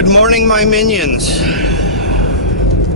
Good morning, my minions.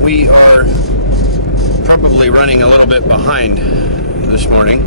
We are probably running a little bit behind this morning,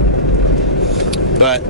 but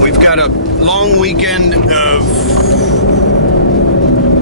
we've got a long weekend of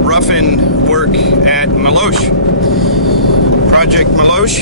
roughing work at Milos. Project Milos.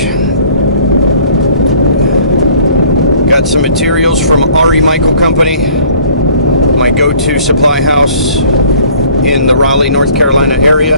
Got some materials from R.E. Michel Company, my go to supply house in the Raleigh, North Carolina area.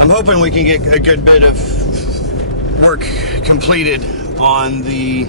I'm hoping we can get a good bit of work completed on the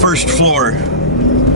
first floor.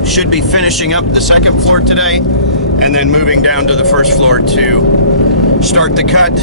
Should be finishing up the second floor today and then moving down to the first floor to start the cut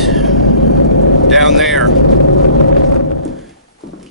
down there.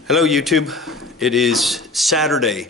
Hello, YouTube. It is Saturday,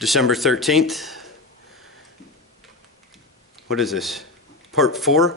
December 13th. What is this? Part four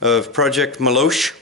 of Project Milos.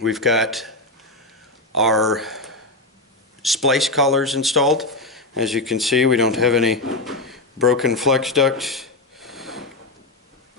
We've got our splice collars installed. As you can see, we don't have any broken flex ducts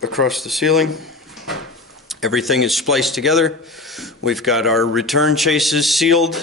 across the ceiling. Everything is spliced together. We've got our return chases sealed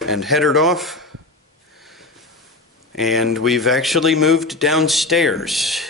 and headered off. And we've actually moved downstairs.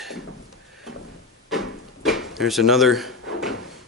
There's another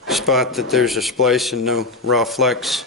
spot that there's a splice and no raw flex.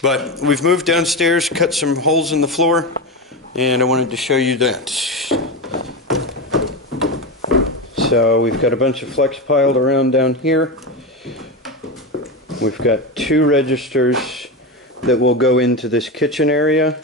But we've moved downstairs, cut some holes in the floor, and I wanted to show you that. So we've got a bunch of flex piled around down here. We've got two registers that will go into this kitchen area.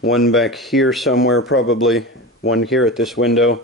One back here somewhere probably, one here at this window.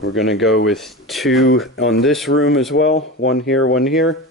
We're going to go with two on this room as well, one here, one here.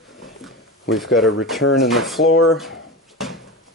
We've got a return in the floor,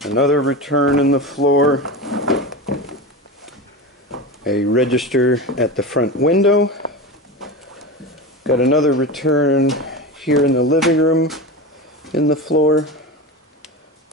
another return in the floor, a register at the front window, got another return here in the living room in the floor,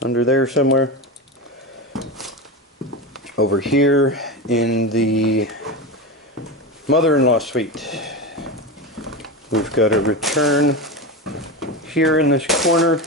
under there somewhere. Over here in the mother-in-law suite, we've got a return here in this corner,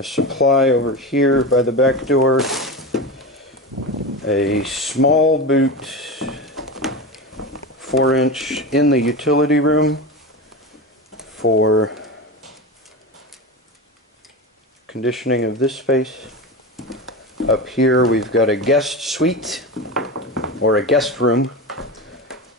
a supply over here by the back door, a small boot, four inch in the utility room for conditioning of this space. Up here we've got a guest suite or a guest room.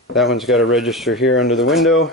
That one's got a register here under the window,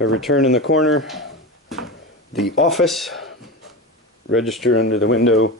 a return in the corner, the office, register under the window,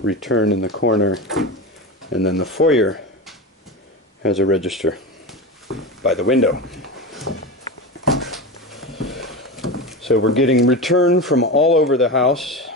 return in the corner, and then the foyer has a register by the window. So we're getting return from all over the house.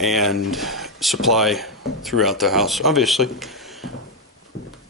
And supply throughout the house. Obviously,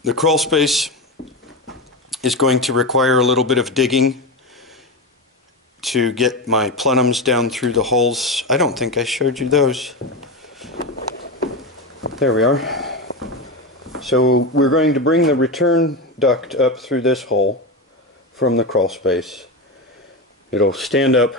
the crawl space is going to require a little bit of digging to get my plenums down through the holes. I don't think I showed you those. There we are. So we're going to bring the return duct up through this hole from the crawl space. It'll stand up,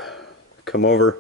come over,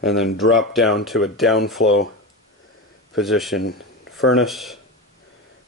and then drop down to a downflow position furnace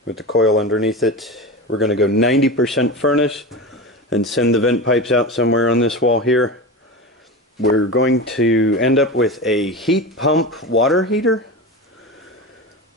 with the coil underneath it. We're going to go 90% furnace and send the vent pipes out somewhere on this wall here. We're going to end up with a heat pump water heater,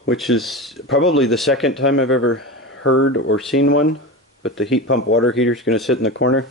which is probably the second time I've ever heard or seen one, but the heat pump water heater is going to sit in the corner.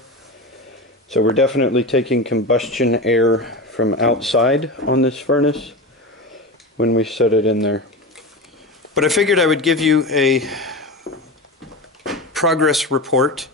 So we're definitely taking combustion air from outside on this furnace when we set it in there. But I figured I would give you a progress report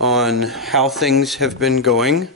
on how things have been going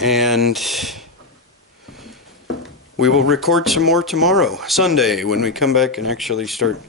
and we will record some more tomorrow, Sunday, when we come back and actually start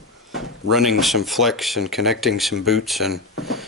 running some flex and connecting some boots and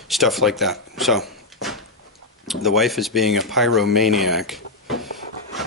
stuff like that. So, the wife is being a pyromaniac.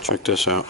Check this out.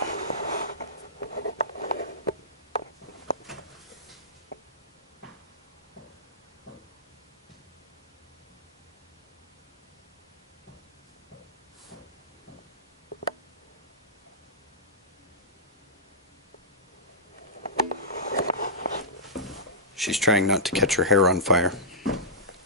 She's trying not to catch her hair on fire.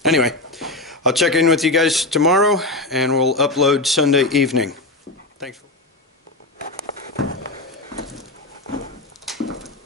Anyway, I'll check in with you guys tomorrow and we'll upload Sunday evening. Thanks.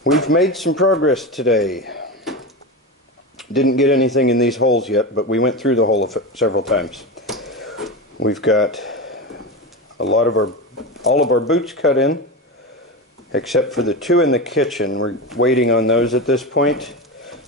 We've made some progress today. Didn't get anything in these holes yet, but we went through the hole several times. We've got a lot of our, all of our boots cut in, except for the two in the kitchen. We're waiting on those at this point.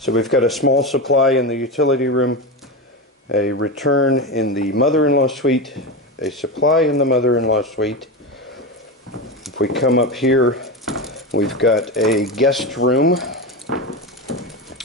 So we've got a small supply in the utility room, a return in the mother-in-law suite, a supply in the mother-in-law suite. If we come up here, we've got a guest room,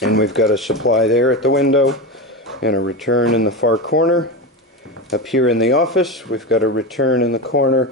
and we've got a supply there at the window, and a return in the far corner. Up here in the office, we've got a return in the corner,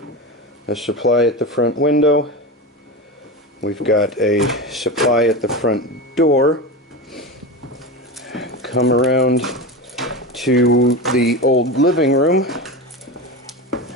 a supply at the front window. We've got a supply at the front door. Come around to the old living room,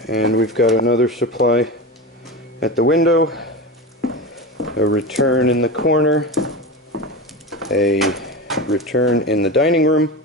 and we've got another supply at the window, a return in the corner, a return in the dining room,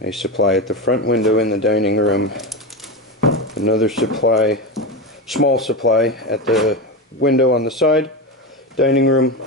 a supply at the front window in the dining room, another supply, small supply at the window on the side, dining room.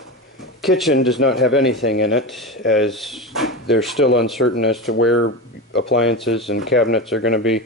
Kitchen does not have anything in it as they're still uncertain as to where appliances and cabinets are going to be.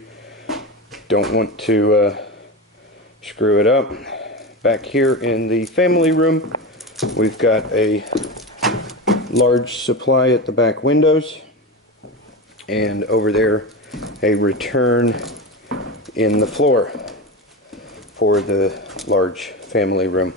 Don't want to uh, screw it up. Back here in the family room, we've got a large supply at the back windows and over there a return in the floor for the large family room.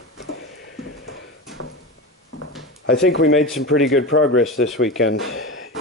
I think we made some pretty good progress this weekend.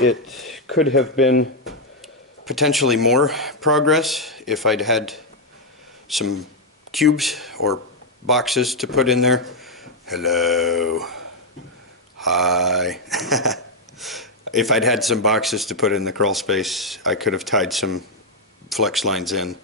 It could have been potentially more progress if I'd had some cubes or boxes to put in there. Hello. Hi. if I'd had some boxes to put in the crawl space, I could have tied some flex lines in,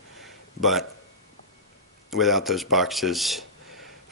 but without those boxes,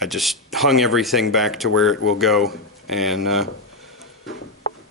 I just hung everything back to where it will go and uh,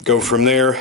go from there.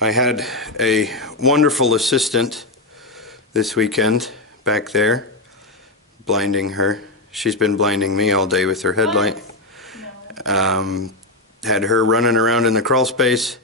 I had a wonderful assistant this weekend back there, blinding her. She's been blinding me all day with her headlight. Um, had her running around in the crawl space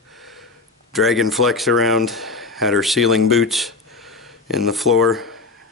dragging flex around, had her sealing boots in the floor.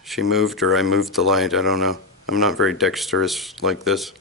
She moved or I moved the light, I don't know. I'm not very dexterous like this.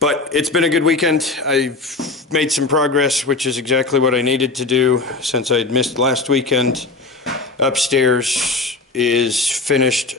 But it's been a good weekend. I've made some progress, which is exactly what I needed to do since I'd missed last weekend. Upstairs is finished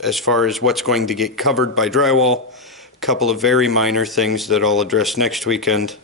as far as what's going to get covered by drywall. A couple of very minor things that I'll address next weekend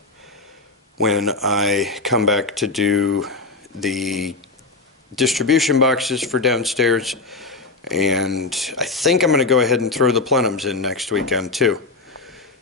when I come back to do the distribution boxes for downstairs. And I think I'm going to go ahead and throw the plenums in next weekend too,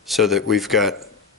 so that we've got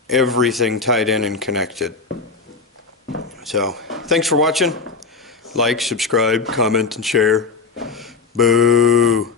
everything tied in and connected. So thanks for watching. Like, subscribe, comment, and share. Boo.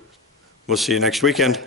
We'll see you next weekend.